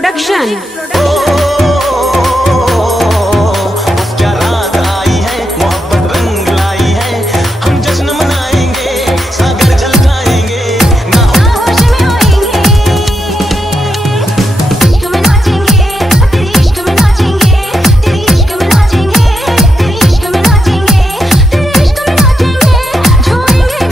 production.